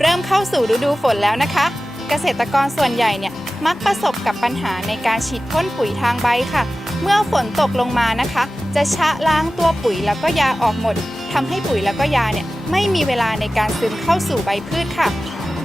เริ่มเข้าสู่ฤดูฝนแล้วนะคะ เกษตรกรส่วนใหญ่เนี่ยมักประสบกับปัญหาในการฉีดพ่นปุ๋ยทางใบค่ะ เมื่อฝนตกลงมานะคะ จะชะล้างตัวปุ๋ยแล้วก็ยาออกหมดทำให้ปุ๋ยแล้วก็ยาเนี่ยไม่มีเวลาในการซึมเข้าสู่ใบพืชค่ะ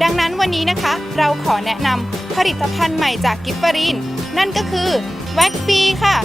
ดังนั้นวันนี้นะคะ เราขอแนะนำผลิตภัณฑ์ใหม่จากกิฟฟอรีนนั่นก็คือแว็กฟีค่ะ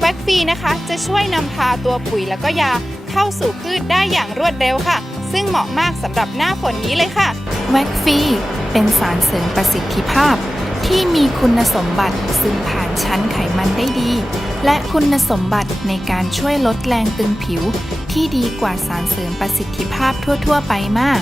แว็กฟีนะคะจะช่วยนำพาตัวปุ๋ยแล้วก็ยาเข้าสู่พืชได้อย่างรวดเร็วค่ะ ซึ่งเหมาะมากสำหรับหน้าฝนนี้เลยค่ะแว็กฟีเป็นสารเสริมประสิทธิภาพ ที่มีคุณสมบัติซึมผ่านชั้นไขมันได้ดี และคุณสมบัติในการช่วยลดแรงตึงผิว ที่ดีกว่าสารเสริมประสิทธิภาพทั่ว ๆ ไปมาก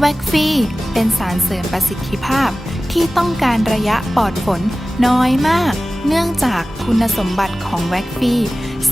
แว็กฟีเป็นสารเสริมประสิทธิภาพ ที่ต้องการระยะปลอดฝนน้อยมาก เนื่องจากคุณสมบัติของแว็กฟี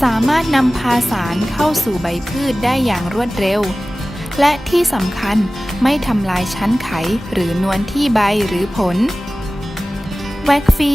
สามารถนำพาสารเข้าสู่ใบพืชได้อย่างรวดเร็ว และที่สำคัญไม่ทำลายชั้นไขหรือนวลที่ใบหรือผล แว็กฟี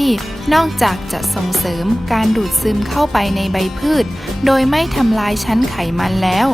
นอกจากจะส่งเสริมการดูดซึมเข้าไปในใบพืช โดยไม่ทำลายชั้นไขมันแล้ว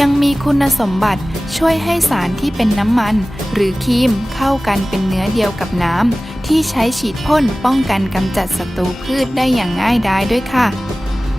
ยังมีคุณสมบัติช่วยให้สารที่เป็นน้ำมัน หรือครีมเข้ากันเป็นเนื้อเดียวกับน้ำที่ใช้ฉีดพ่นป้องกันกำจัดศัตรูพืชได้อย่างง่ายดายด้วยค่ะ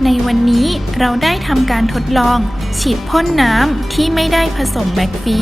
ในวันนี้เราได้ทำการทดลอง ฉีดพ่นน้ำที่ไม่ได้ผสมแบคฟี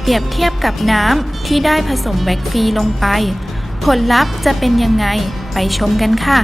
เปรียบเทียบกับน้ำที่ได้ผสมแบคฟีลงไป ผลลัพธ์จะเป็นยังไงไปชมกันค่ะ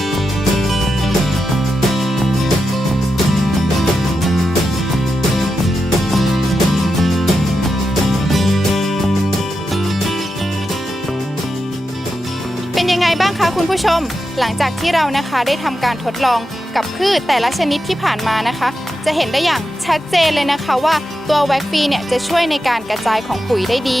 ไงบ้างคะคุณผู้ชม หลังจากที่เรานะคะได้ทำการทดลองกับพืชแต่ละชนิดที่ผ่านมานะคะ จะเห็นได้อย่างชัดเจนเลยนะคะว่าตัวแว็กฟีเนี่ยจะช่วยในการกระจายของปุ๋ยได้ดี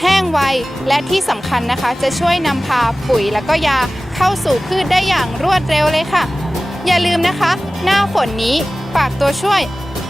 แห้งไวและที่สำคัญนะคะ จะช่วยนำพาปุ๋ยแล้วก็ยาเข้าสู่พืชได้อย่างรวดเร็วเลยค่ะ อย่าลืมนะคะ หน้าฝนนี้ฝากตัวช่วย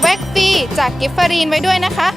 แว็กฟีจากกิฟฟารีนไว้ด้วยนะคะ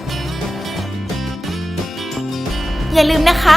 อย่าลืมนะคะ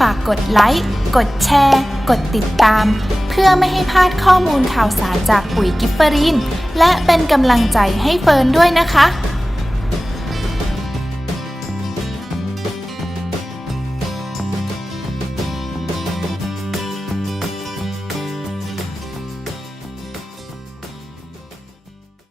ฝากกดไลค์ กดแชร์ กดติดตาม เพื่อไม่ให้พลาดข้อมูลข่าวสารจากปุ๋ยกิฟเฟอริน และเป็นกำลังใจให้เฟิร์นด้วยนะคะ